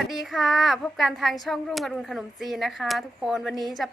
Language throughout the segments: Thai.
วัสดีค่ะ พบกันทางช่องรุ่งอรุณขนมจีนนะคะ ทุกคนวันนี้จะ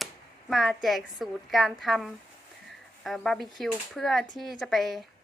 มาแจกสูตรการทำบาร์บีคิวเพื่อที่จะไป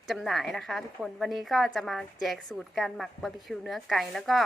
จำหน่ายนะคะ ทุกคนวันนี้ก็จะมาแจกสูตรการหมักบาร์บีคิวเนื้อไก่แล้วก็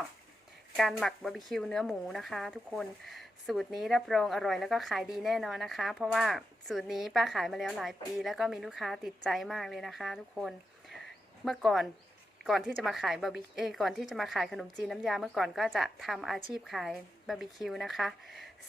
การหมักบาร์บีคิวเนื้อหมูนะคะ ทุกคนสูตรนี้รับรองอร่อยแล้วก็ขายดีแน่นอนนะคะ เพราะว่าสูตรนี้ป้าขายมาแล้วหลายปี แล้วก็มีลูกค้าติดใจมากเลยนะคะ ทุกคนเมื่อก่อน ก่อนที่จะมาขายบาร์บีเอก่อนที่จะมาขายขนมจีนน้ำยาเมื่อก่อนก็จะทำอาชีพขายบาร์บีคิวนะคะ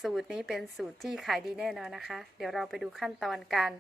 สูตรนี้เป็นสูตรที่ขายดีแน่นอนนะคะ เดี๋ยวเราไปดูขั้นตอนการ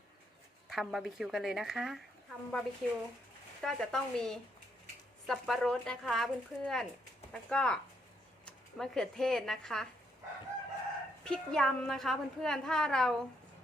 ทำบาร์บีคิวกันเลยนะคะทำบาร์บีคิวก็จะต้องมีสับปะรดนะคะเพื่อนๆ แล้วก็มะเขือเทศนะคะพริกยำนะคะเพื่อนๆ ถ้าเรา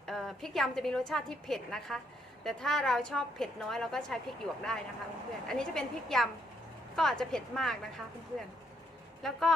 เพริกยำจะมีรสชาติที่เผ็ดนะคะ แต่ถ้าเราชอบเผ็ดน้อยเราก็ใช้พริกหยวกได้นะคะเพื่อนๆอันนี้จะเป็นพริกยำก็อาจจะเผ็ดมากนะคะเพื่อนๆแล้วก็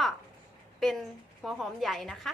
เป็นหัวหอมใหญ่นะคะ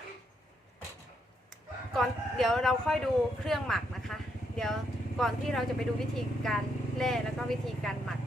ก่อนเดี๋ยวเราค่อยดูเครื่องหมักนะคะ เดี๋ยวก่อนที่เราจะไปดูวิธีการแล่แล้วก็วิธีการหมัก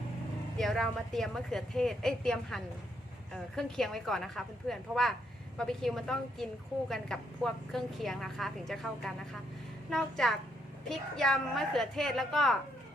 เดี๋ยวเรามาเตรียมมะเขือเทศเอ้ยเตรียมหั่นเเครื่องเคียงไว้ก่อนนะคะเพื่อนๆเพราะว่าบาร์บีคิวมันต้องกินคู่กันกับพวกเครื่องเคียงนะคะ ถึงจะเข้ากันนะคะ นอกจาก พริกยำมะเขือเทศแล้วก็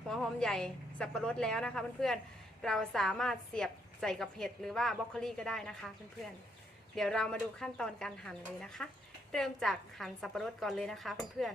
หัวหอมใหญ่สับปะรดแล้วนะคะเพื่อนๆเราสามารถเสียบใส่กับเห็ดหรือว่าบรอกโคลีก็ได้นะคะเพื่อนๆเดี๋ยวเรามาดูขั้นตอนการหั่นเลยนะคะ เริ่มจากหั่นสับปะรดก่อนเลยนะคะเพื่อน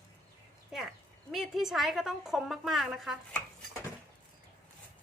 ๆเนี่ยมีดที่ใช้ก็ต้องคมมากๆนะคะ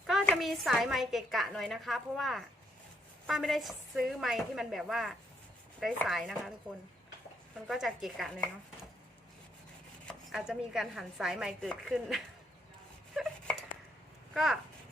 ก็จะมีสายไม้เกะกะหน่อยนะคะ เพราะว่าป้าไม่ได้ซื้อไม้ที่มันแบบว่าได้สายนะคะทุกคน มันก็จะเกะกะหน่อยเนาะ อาจจะมีการหั่นสายใหม่เกิดขึ้น ก็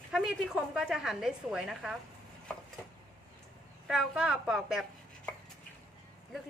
ถ้ามีดที่คมก็จะหั่นได้สวยนะคะ เราก็ปอกแบบ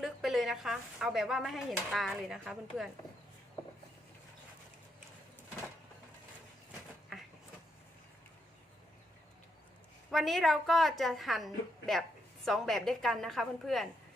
ลึกๆไปเลยนะคะ เอาแบบว่าไม่ให้เห็นตาเลยนะคะเพื่อนๆวันนี้เราก็จะหั่นแบบสองแบบด้วยกันนะคะเพื่อนๆ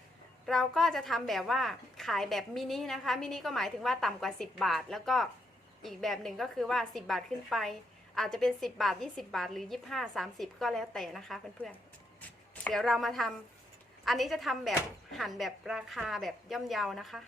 เราก็จะทำแบบว่าขายแบบมินินะคะมินิก็หมายถึงว่าต่ำกว่า 10 บาท แล้วก็อีกแบบหนึ่งก็คือว่า 10 บาทขึ้นไป อาจจะเป็น 10 บาท 20 บาท หรือ 25 30 ก็แล้วแต่นะคะเพื่อนๆเดี๋ยวเรามาทำอันนี้จะทำแบบหั่นแบบราคาแบบย่อมเยานะคะ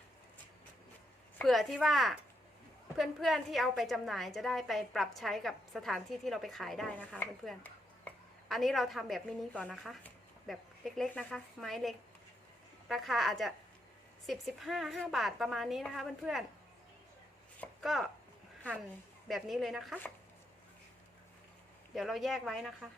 เผื่อที่ว่าเพื่อนๆที่เอาไปจำหน่ายจะได้ไปปรับใช้กับสถานที่ที่เราไปขายได้นะคะเพื่อนๆอันนี้เราทำแบบมินิก่อนนะคะ แบบเล็กๆนะคะ ไม้เล็ก ราคาอาจจะสิบสิบห้าห้าบาทประมาณนี้นะคะเพื่อนๆ ก็หั่นแบบนี้เลยนะคะ เดี๋ยวเราแยกไว้นะคะ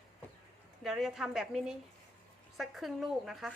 เดี๋ยวเราจะทำแบบมินิสักครึ่งลูกนะคะ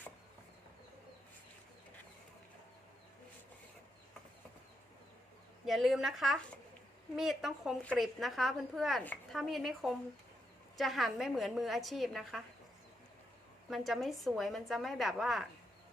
อย่าลืมนะคะ มีดต้องคมกริบนะคะเพื่อนๆ ถ้ามีดไม่คมจะหั่นไม่เหมือนมืออาชีพนะคะ มันจะไม่สวยมันจะไม่แบบว่า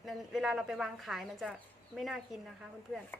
มันเวลาเราไปวางขายมันจะไม่น่ากินนะคะเพื่อนๆ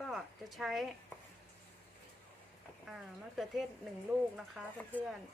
ก็จะใช้อ่ามะเขือเทศหนึ่งลูกนะคะเพื่อนๆ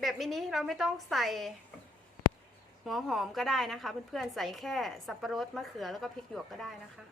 แบบมินิเราไม่ต้องใส่หัวหอมก็ได้นะคะเพื่อนๆ ใส่แค่สับปะรดมะเขือแล้วก็พริกหยวกก็ได้นะคะ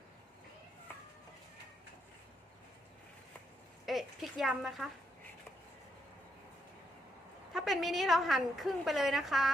อ๊ะพริกยำนะคะ ถ้าเป็นมินิเราหั่นครึ่งไปเลยนะคะ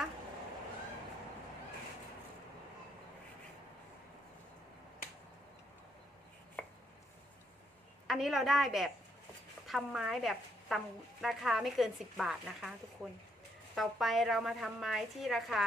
อันนี้เราได้แบบทำไม้แบบต่ำราคาไม่เกิน 10 บาทนะคะ ทุกคน ต่อไปเรามาทำไม้ที่ราคา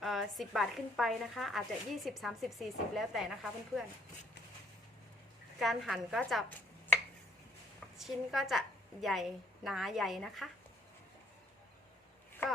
เอ่อ10บาทขึ้นไปนะคะ อาจจะ 20 30 40 แล้วแต่นะคะเพื่อนๆ การหั่นก็จะ ชิ้นก็จะใหญ่หนาใหญ่นะคะ ก็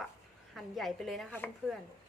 หั่นใหญ่ไปเลยนะคะเพื่อนๆ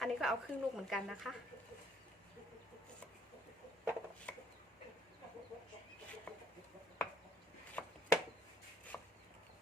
อันนี้ก็เอาครึ่งลูกเหมือนกันนะคะ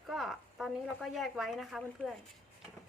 ก็ตอนนี้เราก็แยกไว้นะคะเพื่อน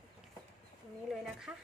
ๆ ตรงนี้เลยนะคะ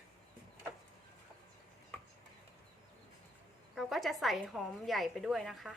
เราก็จะใส่หอมใหญ่ไปด้วยนะคะ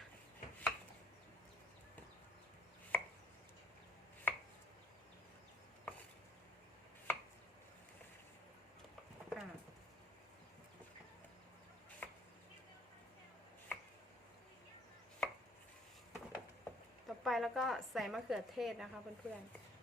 ต่อไปแล้วก็ใส่มะเขือเทศนะคะเพื่อนๆ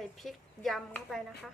ส่พริกยำเข้าไปนะคะ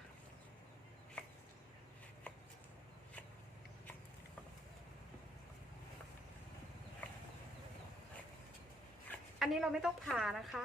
อันนี้เราไม่ต้องผ่านะคะ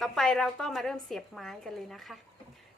ต่อไปเราก็มาเริ่มเสียบไม้กันเลยนะคะ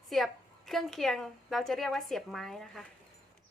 เสียบ เครื่องเคียงเราจะเรียกว่าเสียบไม้นะคะ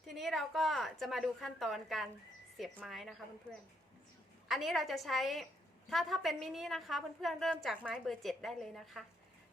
ทีนี้เราก็จะมาดูขั้นตอนการเสียบไม้นะคะเพื่อนๆ อันนี้เราจะใช้ถ้าถ้าเป็นมินินะคะเพื่อนๆเริ่มจากไม้เบอร์เจ็ดได้เลยนะคะ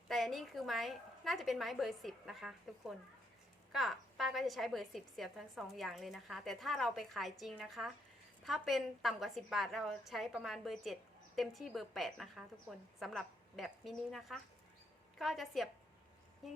แต่อันนี่คือไม้น่าจะเป็นไม้เบอร์สิบนะคะ ทุกคนก็ป้าก็จะใช้เบอร์สิบเสียบทั้งสองอย่างเลยนะคะ แต่ถ้าเราไปขายจริงนะคะ ถ้าเป็นต่ำกว่า 10 บาทเราใช้ประมาณเบอร์เจ็ดเต็มที่เบอร์แปดนะคะ ทุกคนสำหรับแบบมินินะคะ ก็จะเสียบ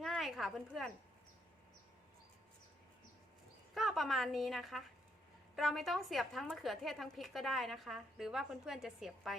ง่ายๆค่ะเพื่อนๆ ก็ประมาณนี้นะคะ เราไม่ต้องเสียบทั้งมะเขือเทศทั้งพริกก็ได้นะคะ หรือว่าเพื่อนๆจะเสียบไป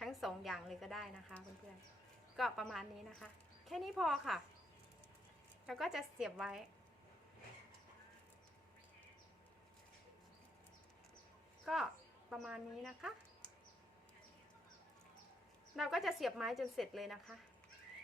ทั้งสองอย่างเลยก็ได้นะคะเพื่อนๆ ก็ประมาณนี้นะคะ แค่นี้พอค่ะ แล้วก็จะเสียบไว้ก็ประมาณนี้นะคะ เราก็จะเสียบไม้จนเสร็จเลยนะคะ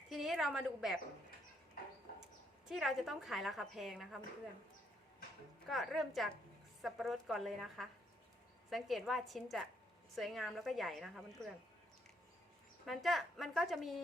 ทีนี้เรามาดูแบบ ที่เราจะต้องขายราคาแพงนะคะเพื่อนก็เริ่มจากสับปะรดก่อนเลยนะคะ สังเกตว่าชิ้นจะสวยงามแล้วก็ใหญ่นะคะเพื่อนๆมันจะมันก็จะมี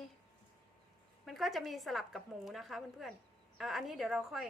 มันก็จะมีสลับกับหมูนะคะเพื่อนๆออันนี้เดี๋ยวเราค่อย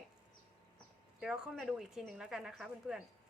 เดี๋ยวเราค่อยมาดูอีกทีหนึ่งแล้วกันนะคะเพื่อนๆ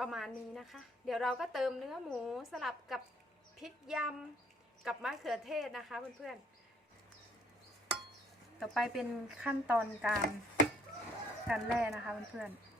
ประมาณนี้นะคะ เดี๋ยวเราก็เติมเนื้อหมูสลับกับ ริกยำกับมะเขือเทศนะคะเพื่อนๆ ต่อไปเป็นขั้นตอนการการแล่นะคะเพื่อนๆ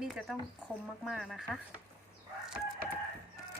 นี่จะต้องคมมากๆนะคะ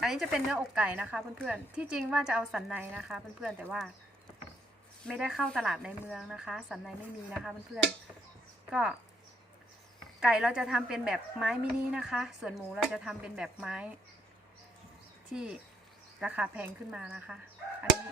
อันนี้จะเป็นเนื้ออกไก่นะคะเพื่อนๆ ที่จริงว่าจะเอาสันในนะคะเพื่อนๆ แต่ว่าไม่ได้เข้าตลาดในเมืองนะคะ สันในไม่มีนะคะเพื่อนๆ ก็ไก่เราจะทำเป็นแบบไม้มินินะคะ ส่วนหมูเราจะทำเป็นแบบไม้ ที่ราคาแพงขึ้นมานะคะ อันนี้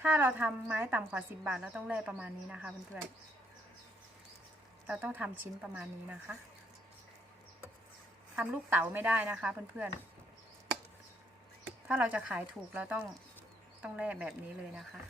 ถ้าเราทำไม้ต่ำกว่าสิบบาทเราต้องแล่ประมาณนี้นะคะเพื่อนๆเราต้องทำชิ้นประมาณนี้นะคะทำลูกเต๋าไม่ได้นะคะเพื่อนๆถ้าเราจะขายถูกเราต้องต้องแล่แบบนี้เลยนะคะ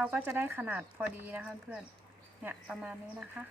เราก็จะได้ขนาดพอดีนะคะเพื่อนเนี่ยประมาณนี้นะคะ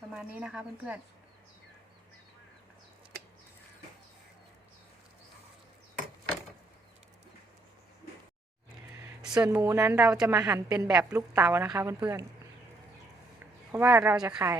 ประมาณนี้นะคะเพื่อนๆส่วนหมูนั้นเราจะมาหั่นเป็นแบบลูกเต๋านะคะเพื่อนๆ เพราะว่าเราจะขาย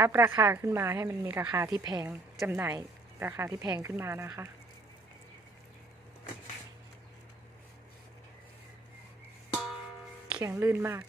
อัพราคาขึ้นมาให้มันมีราคาที่แพงจำหน่ายราคาที่แพงขึ้นมานะคะ ยงลื่นมาก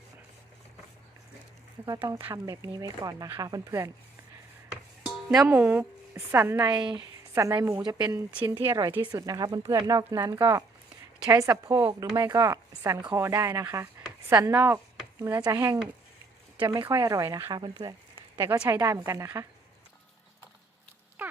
แล้วก็ต้องทำแบบนี้ไว้ก่อนนะคะเพื่อนๆ เนื้อหมูสันในสันในหมูจะเป็นชิ้นที่อร่อยที่สุดนะคะเพื่อนๆ นอกนั้นก็ใช้สะโพกหรือไม่ก็สันคอได้นะคะ สันนอกเนื้อจะแห้งจะไม่ค่อยอร่อยนะคะเพื่อนๆ แต่ก็ใช้ได้เหมือนกันนะคะ ก็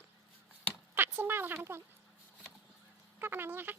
กะชิ้นได้เลยค่ะเพื่อนๆ ก็ประมาณนี้นะคะ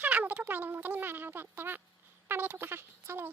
ถ้าเราเอา หน่อยหนึ่งหมูจะนิ่มมากนะคะเพื่อนแต่ว่าป้าไม่ได้ทุบนะคะใช้เลย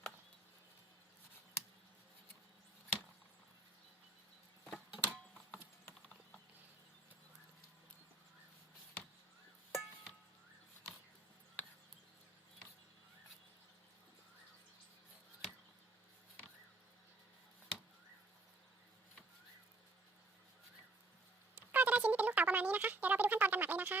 ก็จะได้ชิ้นที่เป็นลูกเต๋าประมาณนี้นะคะ เดี๋ยวเราไปดูขั้นตอนการหมักเลยนะคะ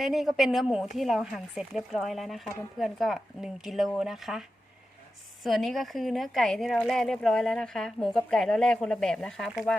และนี่ก็เป็นเนื้อหมูที่เราหั่นเสร็จเรียบร้อยแล้วนะคะ เพื่อนๆก็ 1กิโลนะคะ ส่วนนี้ก็คือเนื้อไก่ที่เราแล่เรียบร้อยแล้วนะคะ หมูกับไก่เราแล่คนละแบบนะคะ เพราะว่า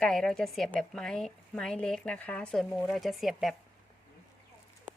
ไก่เราจะเสียบแบบไม้ไม้เล็กนะคะ ส่วนหมูเราจะเสียบแบบ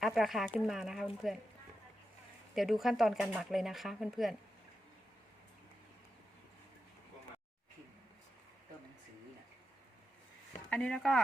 อัพราคาขึ้นมานะคะเพื่อนๆเดี๋ยวดูขั้นตอนการหมักเลยนะคะเพื่อนๆอันนี้แล้วก็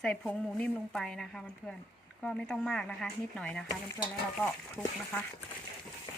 ใส่ผงหมูนิ่มลงไปนะคะเพื่อนๆ ก็ไม่ต้องมากนะคะ นิดหน่อยนะคะเพื่อนๆแล้วเราก็คลุกนะคะ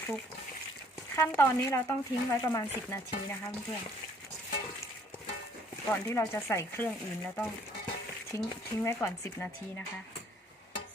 คลุก ขั้นตอนนี้เราต้องทิ้งไว้ประมาณ 10 นาทีนะคะเพื่อนๆก่อนที่เราจะใส่เครื่องอื่นเราต้องทิ้งทิ้งไว้ก่อน 10 นาทีนะคะ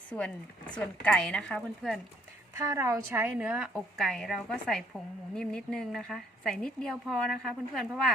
ส่วนส่วนไก่นะคะเพื่อนๆ ถ้าเราใช้เนื้ออกไก่เราก็ใส่ผงหมูนิ่มนิดนึงนะคะ ใส่นิดเดียวพอนะคะเพื่อนๆเพราะว่า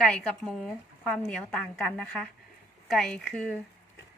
ไก่กับหมูความเหนียวต่างกันนะคะ ไก่คือ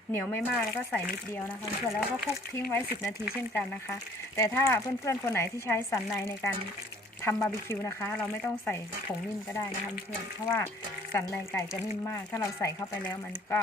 เหนียวไม่มากแล้วก็ใส่นิดเดียวนะคะเพื่อนแล้วก็คลุกทิ้งไว้ 10 นาทีเช่นกันนะคะ แต่ถ้าเพื่อนๆคนไหนที่ใช้สันในในการทำบาร์บีคิวนะคะ เราไม่ต้องใส่ผงนิ่มก็ได้นะคะเพื่อนเพราะว่าสันในไก่จะนิ่มมาก ถ้าเราใส่เข้าไปแล้วมันก็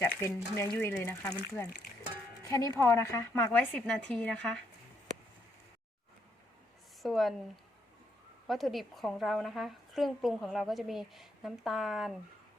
จะเป็นเนื้อยุ่ยเลยนะคะเพื่อนๆแค่นี้พอนะคะหมักไว้ 10 นาทีนะคะ ส่วนวัตถุดิบของเรานะคะ เครื่องปรุงของเราก็จะมีน้ำตาล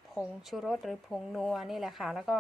ผงชูรสหรือผงนัวนี่แหละค่ะ แล้วก็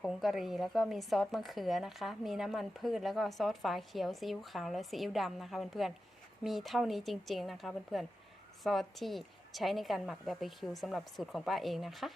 ผงกะหรี่แล้วก็มีซอสมะเขือนะคะ มีน้ำมันพืชแล้วก็ซอสฝาเขียวซีอิ๊วขาวและซีอิ๊วดำนะคะเพื่อนๆมีเท่านี้จริง ๆ นะคะเพื่อนๆซอสที่ใช้ในการหมักบาร์บีคิวสำหรับสูตรของป้าเองนะคะ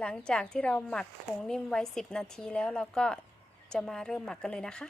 หลังจากที่เราหมักผงนิ่มไว้ 10 นาทีแล้วเราก็จะมาเริ่มหมักกันเลยนะคะ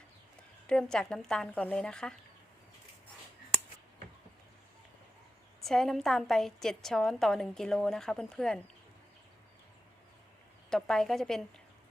เริ่มจากน้ำตาลก่อนเลยนะคะ ใช้น้ำตาลไป 7 ช้อนต่อ 1 กิโลนะคะเพื่อนๆ ต่อไปก็จะเป็น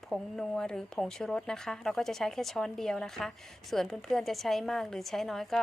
ผงนัวหรือผงชูรสนะคะ เราก็จะใช้แค่ช้อนเดียวนะคะ ส่วนเพื่อนๆจะใช้มากหรือใช้น้อยก็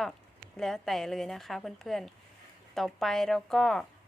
แล้วแต่เลยนะคะเพื่อนๆ ต่อไปเราก็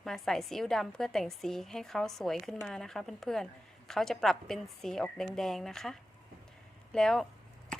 มาใส่ซีอิ๊วดำเพื่อแต่งสีให้เขาสวยขึ้นมานะคะ เพื่อนๆเขาจะปรับเป็นสีออกแดงๆนะคะ แล้ว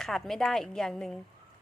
ขาดไม่ได้อีกอย่างหนึ่ง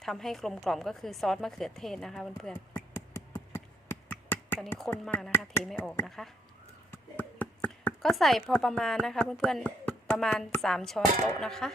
ทำให้กลมกล่อมก็คือซอสมะเขือเทศนะคะเพื่อนๆตอนนี้ข้นมากนะคะเทไม่ออกนะคะ ก็ใส่พอประมาณนะคะเพื่อนๆประมาณ 3 ช้อนโต๊ะนะคะ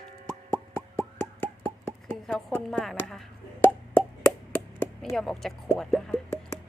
คือเขาข้นมากนะคะ ไม่ยอมออกจากขวดนะคะ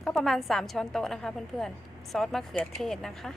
ก็ประมาณ 3 ช้อนโต๊ะนะคะเพื่อนๆซอสมะเขือเทศนะคะ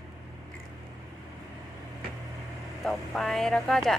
ต่อไปเราก็จะ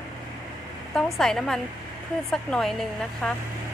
ต้องใส่น้ำมันพืชสักหน่อยหนึ่งนะคะ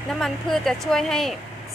น้ำมันพืชจะช่วยให้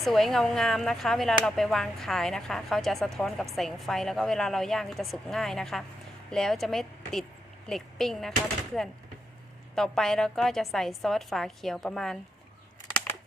สวยเงางามนะคะ เวลาเราไปวางขายนะคะ เขาจะสะท้อนกับแสงไฟแล้วก็เวลาเราย่างก็จะสุกง่ายนะคะ แล้วจะไม่ติดเหล็กปิ้งนะคะเพื่อนๆต่อไปเราก็จะใส่ซอสฝาเขียวประมาณ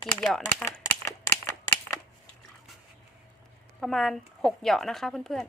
กี่เหยาะนะคะ ประมาณ 6 เหยาะนะคะเพื่อน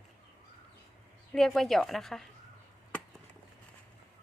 ๆเรียกว่าเหยาะนะคะ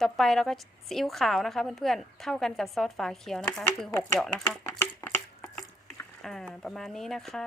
ต่อไปเราก็ซีอิ๊วขาวนะคะเพื่อนๆเท่ากันกับซอสฝาเขียวนะคะ คือ 6 เหยาะนะคะอ่าประมาณนี้นะคะ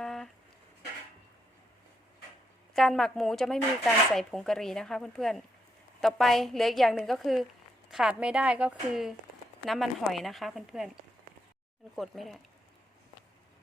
การหมักหมูจะไม่มีการใส่ผงกะหรี่นะคะเพื่อนๆ ต่อไปเหลืออีกอย่างหนึ่งก็คือขาดไม่ได้ก็คือน้ำมันหอยนะคะเพื่อนๆมันกดไม่ได้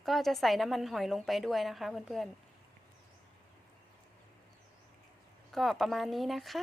ก็จะใส่น้ำมันหอยลงไปด้วยนะคะเพื่อนๆ ก็ประมาณนี้นะคะ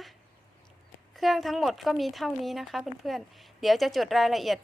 เครื่องทั้งหมดก็มีเท่านี้นะคะเพื่อนๆ เดี๋ยวจะจดรายละเอียด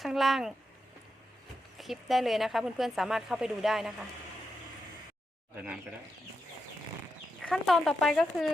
ข้างล่างคลิปได้เลยนะคะเพื่อนๆ สามารถเข้าไปดูได้นะคะแต่น้ำก็ได้ ขั้นตอนต่อไปก็คือ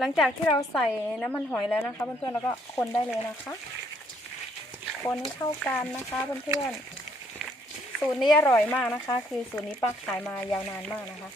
หลังจากที่เราใส่น้ำมันหอยแล้วนะคะเพื่อนๆแล้วก็คนได้เลยนะคะ คนให้เข้ากันนะคะเพื่อนๆสูตรนี้อร่อยมากนะคะ คือสูตรนี้ป้าขายมายาวนานมากนะคะ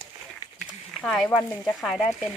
ขายวันหนึ่งจะขายได้เป็น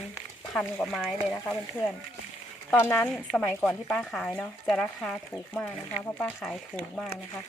พันกว่าไม้เลยนะคะเพื่อนๆตอนนั้นสมัยก่อนที่ป้าขายเนาะจะราคาถูกมากนะคะ เพราะป้าขายถูกมากนะคะ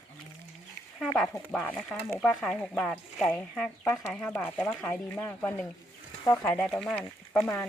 ห้าบาทหกบาทนะคะ หมูป้าขายหกบาท ไก่ห้าป้าขายห้าบาท แต่ว่าขายดีมากวันหนึ่งก็ขายได้ประมาณประมาณ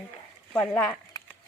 วันละ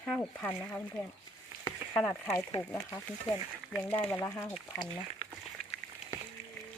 ห้าหกพันนะคะเพื่อนๆขนาดขายถูกนะคะเพื่อนๆยังได้วันละห้าหกพันนะ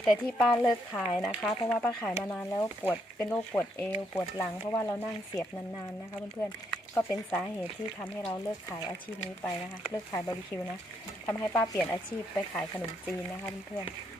แต่ที่ป้าเลิกขายนะคะ เพราะว่าป้าขายมานานแล้วปวดเป็นโรคปวดเอวปวดหลัง เพราะว่าเรานั่งเสียบนานๆนะคะเพื่อนๆก็เป็นสาเหตุที่ทำให้เราเลิกขายอาชีพนี้ไปนะคะ เลิกขายบาร์บีคิวนะทำให้ป้าเปลี่ยนอาชีพไปขายขนมจีนนะคะเพื่อนๆ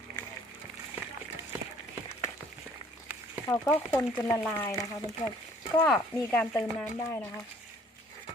เราก็คนจนละลายนะคะเพื่อนๆก็มีการเติมน้ำได้นะคะ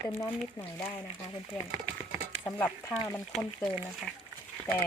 เติมน้ำนิดหน่อยได้นะคะเพื่อนๆสำหรับถ้ามันข้นเกินนะคะ แต่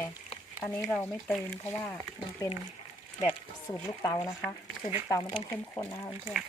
อันนี้เราไม่เติมเพราะว่ามันเป็นแบบสูตรลูกเต๋านะคะ สูตรลูกเต๋ามันต้องเข้มข้นนะคะเพื่อน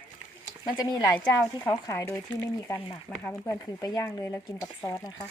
ๆมันจะมีหลายเจ้าที่เขาขายโดยที่ไม่มีการหมักนะคะเพื่อนๆคือไปย่างเลยแล้วกินกับซอสนะคะ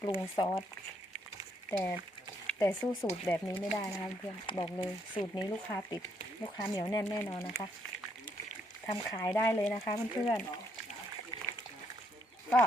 ปรุงซอสแต่แต่สู้สูตรแบบนี้ไม่ได้นะคะเพื่อนบอกเลยสูตรนี้ลูกค้าติด ลูกค้าเหนียวแน่นแน่นอนนะคะทำขายได้เลยนะคะเพื่อนๆ ก็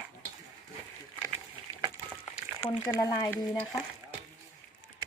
คนจะละลายดีนะคะ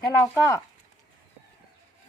แล้วเราก็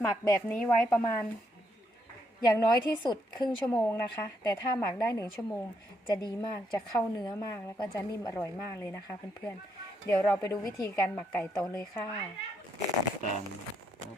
หมักแบบนี้ไว้ประมาณ อย่างน้อยที่สุดครึ่งชั่วโมงนะคะ แต่ถ้าหมักได้หนึ่งชั่วโมง จะดีมากจะเข้าเนื้อมากแล้วก็จะนิ่มอร่อยมากเลยนะคะเพื่อนๆ เดี๋ยวเราไปดูวิธีการหมักไก่ต่อเลยค่ะตาม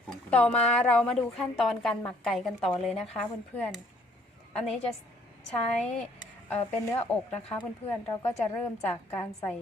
ผมต่อมาเรามาดูขั้นตอนการหมักไก่กันต่อเลยนะคะเพื่อนๆ อันนี้จะใช้ เป็นเนื้ออกนะคะเพื่อนๆ เราก็จะเริ่มจากการใส่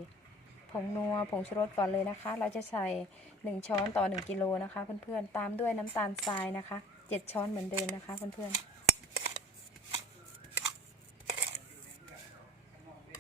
ผงนัวผงชูรสก่อนเลยนะคะ เราจะใส่ 1 ช้อนต่อ 1 กิโลนะคะ เพื่อนๆ ตามด้วยน้ำตาลทรายนะคะ 7 ช้อนเหมือนเดิมนะคะเพื่อนๆ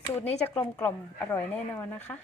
สูตรนี้จะกลมกล่อมอร่อยแน่นอนนะคะ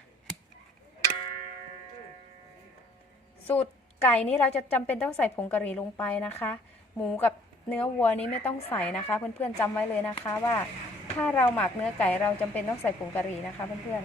สูตรไก่นี้เราจะจำเป็นต้องใส่ผงกะหรี่ลงไปนะคะ หมูกับเนื้อวัวนี้ไม่ต้องใส่นะคะ เพื่อนๆจำไว้เลยนะคะว่า ถ้าเราหมักเนื้อไก่เราจำเป็นต้องใส่ผงกะหรี่นะคะเพื่อน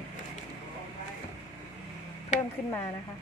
ๆ เพิ่มขึ้นมานะคะ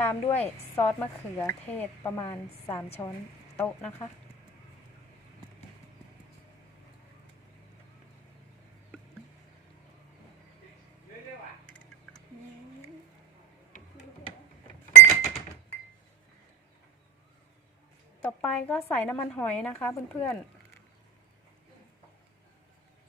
ตามด้วยซอสมะเขือเทศประมาณ 3 ช้อนโต๊ะนะคะ ต่อไปก็ใส่น้ำมันหอยนะคะเพื่อนๆ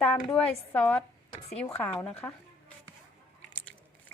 ตามด้วยซอสซีอิ๊วขาวนะคะ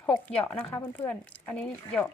หกเหยาะนะคะเพื่อนๆ อันนี้เหยาะ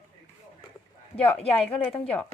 เหยาะใหญ่ก็เลยต้องเหยาะ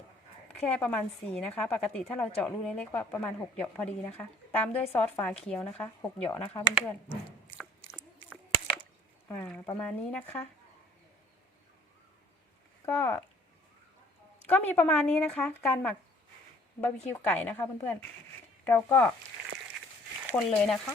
แค่ประมาณสี่นะคะ ปกติถ้าเราเจาะรูเล็กๆก็ประมาณหกเหยาะพอดีนะคะ ตามด้วยซอสฝาเขียวนะคะหกเหยาะนะคะเพื่อนๆ อ่าประมาณนี้นะคะ ก็ ก็มีประมาณนี้นะคะ การหมักบาร์บีคิวไก่นะคะเพื่อนๆ เราก็คนเลยนะคะ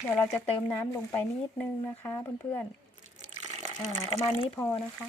เดี๋ยวเราจะเติมน้ำลงไปนิดนึงนะคะเพื่อนๆ อ่าประมาณนี้พอนะคะ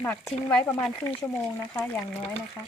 หมักทิ้งไว้ประมาณครึ่งชั่วโมงนะคะ อย่างน้อยนะคะ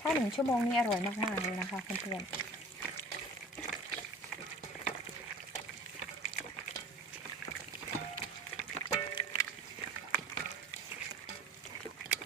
ถ้าหนึ่งชั่วโมงนี้อร่อยมากๆเลยนะคะเพื่อนๆ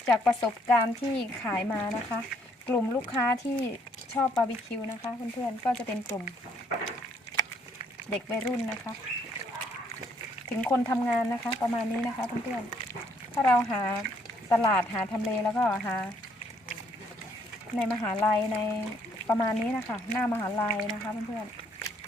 จากประสบการณ์ที่ขายมานะคะ กลุ่มลูกค้าที่ชอบบาร์บีคิวนะคะเพื่อนๆก็จะเป็นกลุ่มเด็กวัยรุ่นนะคะ ถึงคนทำงานนะคะ ประมาณนี้นะคะเพื่อนๆถ้าเราหาตลาดหาทำเลแล้วก็หา ในมหาลัยในประมาณนี้นะคะ หน้ามหาลัยนะคะเพื่อน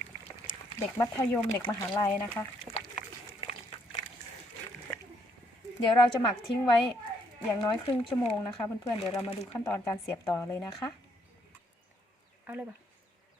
ๆเด็กมัธยมเด็กมหาลัยนะคะ เดี๋ยวเราจะหมักทิ้งไว้ อย่างน้อยครึ่งชั่วโมงนะคะเพื่อนๆเดี๋ยวเรามาดูขั้นตอนการเสียบต่อเลยนะคะเอาเลยปะ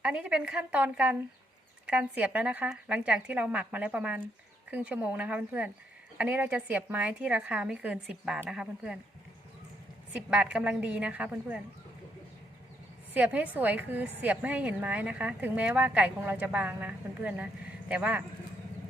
อันนี้จะเป็นขั้นตอนการการเสียบแล้วนะคะ หลังจากที่เราหมักมาแล้วประมาณครึ่งชั่วโมงนะคะเพื่อนๆอันนี้เราจะเสียบไม้ที่ราคาไม่เกิน 10 บาทนะคะเพื่อนๆ10 บาทกำลังดีนะคะเพื่อนๆเสียบให้สวยคือเสียบไม่ให้เห็นไม้นะคะ ถึงแม้ว่าไก่ของเราจะบางนะเพื่อนๆนะ แต่ว่า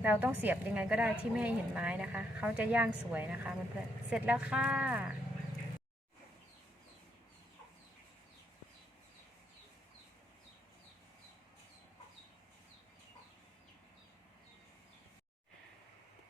เราต้องเสียบยังไงก็ได้ที่ไม่ให้เห็นไม้นะคะ เขาจะย่างสวยนะคะเพื่อนๆเสร็จแล้วค่ะ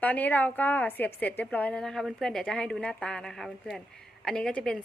ตอนนี้เราก็เสียบเสร็จเรียบร้อยแล้วนะคะเพื่อนๆเดี๋ยวจะให้ดูหน้าตานะคะเพื่อนๆอันนี้ก็จะเป็น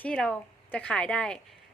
ที่เราจะขายได้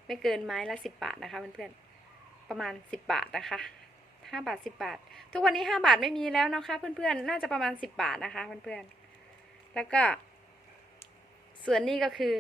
ไม่เกินไม้ละสิบบาทนะคะเพื่อนๆประมาณสิบบาทนะคะ ห้าบาทสิบบาท ทุกวันนี้ห้าบาทไม่มีแล้วนะคะ เพื่อนๆ น่าจะประมาณสิบบาทนะคะเพื่อนๆ แล้วก็ ส่วนนี้ก็คือ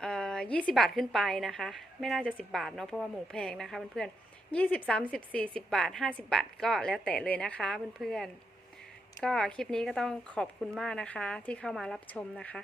เอ่อยี่สิบาทขึ้นไปนะคะ ไม่น่าจะสิบบาทเนาะเพราะว่าหมูแพงนะคะเพื่อนๆยี่สิบสามสิบสี่สิบบาทห้าสิบาทก็แล้วแต่เลยนะคะเพื่อนๆ ก็คลิปนี้ก็ต้องขอบคุณมากนะคะ ที่เข้ามารับชมนะคะ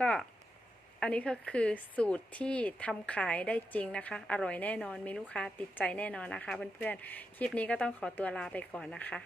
ก็ อันนี้ก็คือสูตรที่ทำขายได้จริงนะคะ อร่อยแน่นอนมีลูกค้าติดใจแน่นอนนะคะเพื่อนๆ คลิปนี้ก็ต้องขอตัวลาไปก่อนนะคะ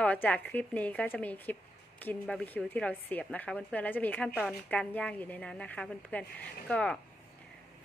ต่อจากคลิปนี้ก็จะมีคลิปกินบาร์บีคิวที่เราเสียบนะคะเพื่อนๆ แล้วจะมีขั้นตอนการย่างอยู่ในนั้นนะคะเพื่อนๆ ก็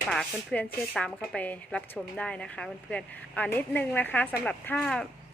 ฝากเพื่อนๆช่วยตามเข้าไปรับชมได้นะคะเพื่อนๆอ่านิดนึงนะคะสำหรับถ้า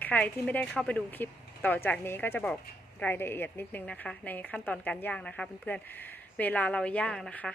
ใครที่ไม่ได้เข้าไปดูคลิปต่อจากนี้ก็จะบอกรายละเอียดนิดนึงนะคะ ในขั้นตอนการย่างนะคะเพื่อนๆ เวลาเราย่างนะคะ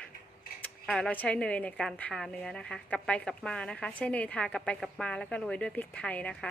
เราใช้เนยในการทาเนื้อนะคะ กลับไปกลับมานะคะ ใช้เนยทากลับไปกลับมาแล้วก็โรยด้วยพริกไทยนะคะ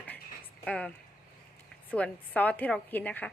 ส่วนซอสที่เรากินนะคะ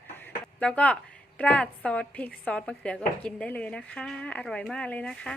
แล้วก็ราดซอสพริกซอสมะเขือก็กินได้เลยนะคะ อร่อยมากเลยนะคะ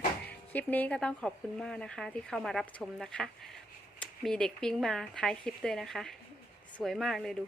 คลิปนี้ก็ต้องขอบคุณมากนะคะ ที่เข้ามารับชมนะคะ มีเด็กวิ่งมาท้ายคลิปด้วยนะคะ สวยมากเลยดู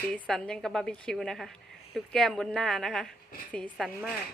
สีสันยังกับบาร์บีคิวนะคะ ดูแก้มบนหน้านะคะ สีสันมาก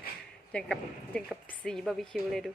ยังกับยังกับสีบาร์บีคิวเลยดู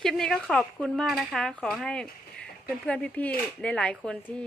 คลิปนี้ก็ขอบคุณมากนะคะ ขอให้เพื่อนๆพี่ๆหลายๆคนที่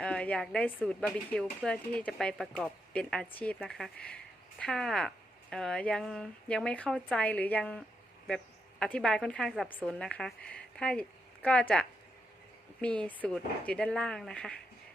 อ่อยากได้สูตรบาร์บีคิวเพื่อที่จะไปประกอบเป็นอาชีพนะคะ ถ้าออยังยังไม่เข้าใจหรือยังแบบอธิบายค่อนข้างสับสนนะคะ ถ้าก็จะมีสูตรอยู่ด้านล่างนะคะ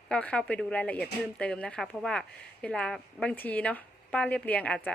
ก็เข้าไปดูรายละเอียดเพิ่มเติมนะคะ เพราะว่าเวลาบางทีเนาะป้าเรียบเรียงอาจจะ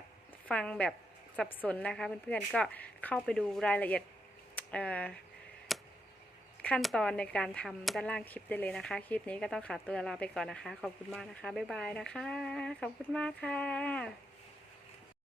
ฟังแบบสับสนนะคะเพื่อนๆก็เข้าไปดูรายละเอียดขั้นตอนในการทำด้านล่างคลิปได้เลยนะคะ คลิปนี้ก็ต้องขอตัวลาไปก่อนนะคะ ขอบคุณมากนะคะ บ๊ายบายนะคะ ขอบคุณมากค่ะ